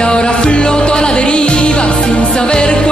y ahora floto a la deriva sin saber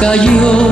cayó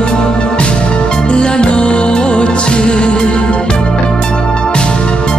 la noche.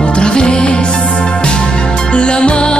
Otra vez la.